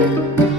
Música